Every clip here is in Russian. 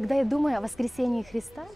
когда я думаю о воскресении Христа,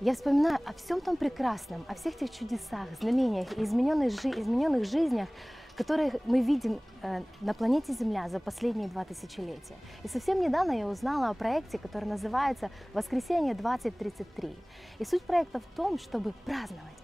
я вспоминаю о всем том прекрасном, о всех тех чудесах, знамениях и измененных, жи- измененных жизнях, которые мы видим э, на планете Земля за последние два тысячелетия. И совсем недавно я узнала о проекте, который называется «Воскресенье 2033». И суть проекта в том, чтобы праздновать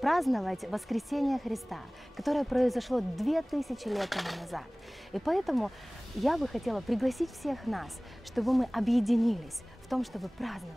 праздновать воскресение Христа, которое произошло две тысячи лет тому назад. И поэтому я бы хотела пригласить всех нас, чтобы мы объединились в том, чтобы праздновать,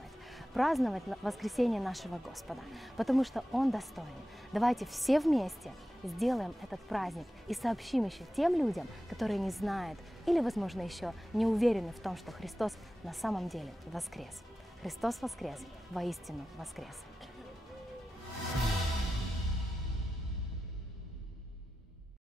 праздновать воскресение нашего Господа, потому что Он достоин. Давайте все вместе сделаем этот праздник и сообщим еще тем людям, которые не знают или, возможно, еще не уверены в том, что Христос на самом деле воскрес. Христос воскрес, воистину воскрес.